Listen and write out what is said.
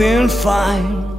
in fine.